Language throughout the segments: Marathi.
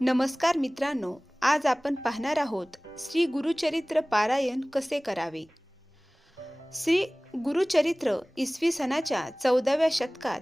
नमस्कार मित्रांनो आज आपण पाहणार आहोत श्री गुरुचरित्र पारायण कसे करावे? श्री गुरुचरित्र इसवी सनाच्या चौदाव्या शतकात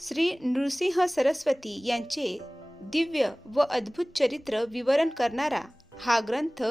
श्री नृसिंह सरस्वती यांचे दिव्य व अद्भुत चरित्र विवरण करणारा हा ग्रंथ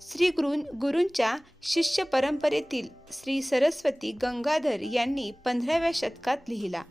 श्री गुरु गुरूंच्या शिष्य परंपरेतील श्री सरस्वती गंगाधर यांनी पंधराव्या शतकात लिहिला.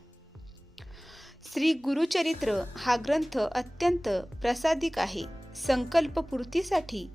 श्री गुरुचरित्र हा ग्रंथ अत्यंत प्रसादिक आहे. संकल्पपूर्तीसाठी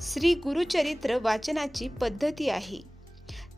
श्री गुरुचरित्र वाचनाची पद्धती आहे.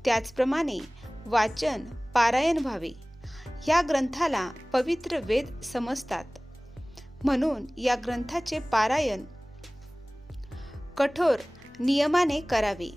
त्याचप्रमाणे वाचन पारायण व्हावे या ग्रंथाला पवित्र वेद समजतात. म्हणून या ग्रंथाचे पारायण कठोर नियमाने करावे.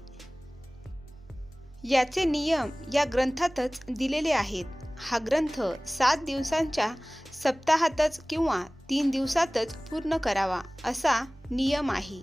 याचे नियम या ग्रंथातच दिलेले आहेत. हा ग्रंथ सात दिवसांच्या सप्ताहातच किंवा तीन दिवसातच पूर्ण करावा असा नियम आहे.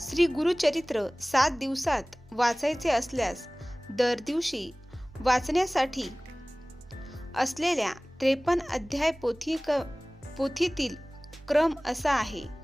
श्री गुरुचरित्र सात दिवसात वाचायचे असल्यास दर दिवशी वाचण्यासाठी असलेल्या त्रेपन्न अध्याय पोथी क पोथीतील क्रम असा आहे.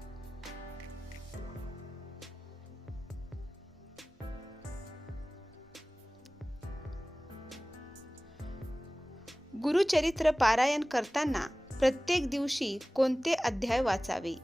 गुरुचरित्र पारायण करताना प्रत्येक दिवशी कोणते अध्याय वाचावे?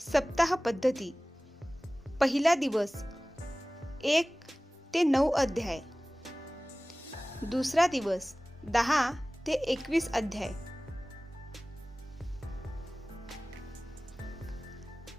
सप्ताह पद्धती. पहिला दिवस एक ते नऊ अध्याय. दुसरा दिवस दहा ते एकवीस अध्याय.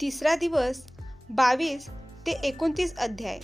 तिसरा दिवस बावीस ते एकोणतीस अध्याय.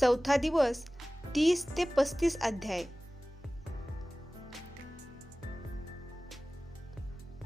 चौथा दिवस तीस ते पस्तीस अध्याय.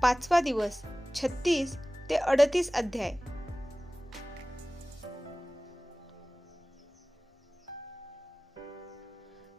पाचवा दिवस छत्तीस ते अडतीस अध्याय.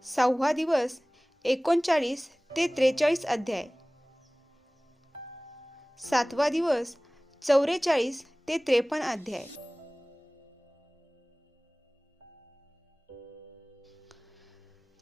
सहावा दिवस एकोणचाळीस ते त्रेचाळीस अध्याय. सातवा दिवस चौवेचाळीस ते त्रेपन्न अध्याय.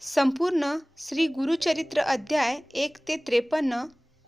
संपूर्ण श्री गुरुचरित्र अध्याय एक ते त्रेपन्न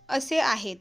असे आहेत.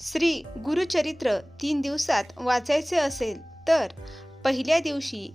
श्री गुरुचरित्र तीन दिवसात वाचायचे असेल तर पहिल्या दिवशी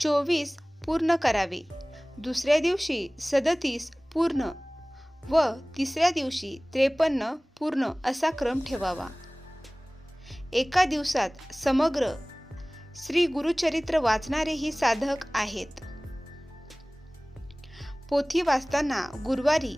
चोवीस पूर्ण करावे दुसऱ्या दिवशी सदतीस पूर्ण व तिसऱ्या दिवशी त्रेपन्न पूर्ण असा क्रम ठेवावा. एका दिवसात समग्र श्री गुरुचरित्र वाचणारेही साधक आहेत. पोथी वाचताना गुरुवारी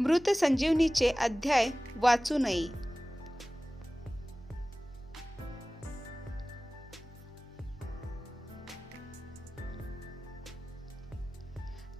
मृत संजीवनीचे अध्याय वाचू नये.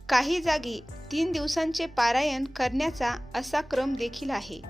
काही जागी तीन दिवसांचे पारायण करण्याचा असा क्रम देखील आहे.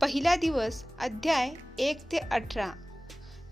पहिला दिवस अध्याय एक ते अठरा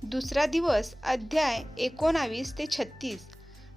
दुसरा दिवस अध्याय एकोणावीस ते छत्तीस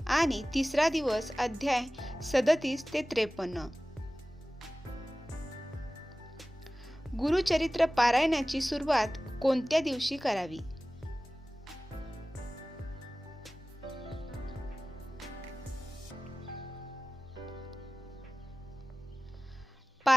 आणि तिसरा दिवस अध्याय सदतीस ते त्रेपन्न. गुरुचरित्र पारायणाची सुरुवात कोणत्या दिवशी करावी?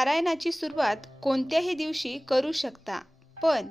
पारायणाची सुरुवात कोणत्याही दिवशी करू शकता. पण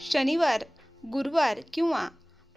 शनिवार गुरुवार किंवा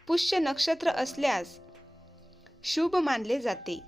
पुष्य नक्षत्र असल्यास शुभ मानले जाते.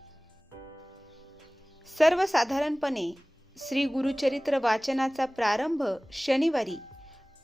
सर्वसाधारणपणे श्री गुरुचरित्र वाचनाचा प्रारंभ शनिवारी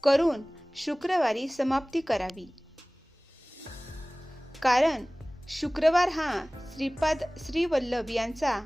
करून शुक्रवारी समाप्ती करावी. कारण शुक्रवार हा श्रीपाद श्रीवल्लभ यांचा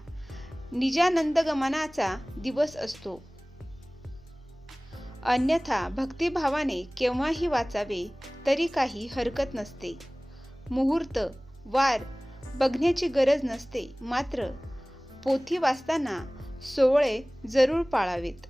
निजानंदगमनाचा दिवस असतो. अन्यथा भक्तिभावाने केव्हाही वाचावे तरी काही हरकत नसते. मुहूर्त वार बघण्याची गरज नसते. मात्र पोथी वाचताना सोवळे जरूर पाळावेत.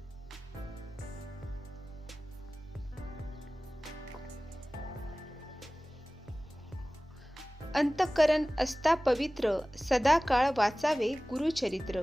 अंतकरण असता पवित्र सदाकाळ वाचावे गुरुचरित्र.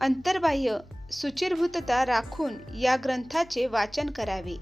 अंतर्बाह्य सुचिरभूतता राखून या ग्रंथाचे वाचन करावे.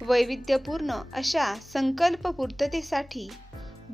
वैविध्यपूर्ण अशा संकल्प पूर्ततेसाठी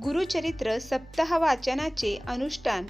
गुरुचरित्र सप्ताह वाचनाचे अनुष्ठान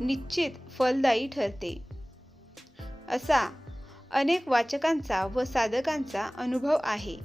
निश्चित फलदायी ठरते. असा अनेक वाचकांचा व साधकांचा अनुभव आहे.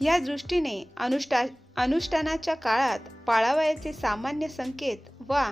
या दृष्टीने अनुष्ठा अनुष्ठानाच्या काळात पाळावयाचे सामान्य संकेत वा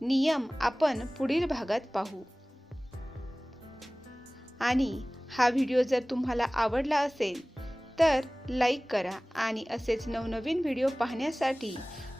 नियम आपण पुढील भागात पाहू. आणि हा व्हिडिओ जर तुम्हाला आवडला असेल तर लाईक करा आणि असेच नवनवीन व्हिडिओ पाहण्यासाठी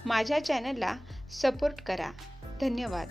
माझ्या चॅनलला सपोर्ट करा. धन्यवाद.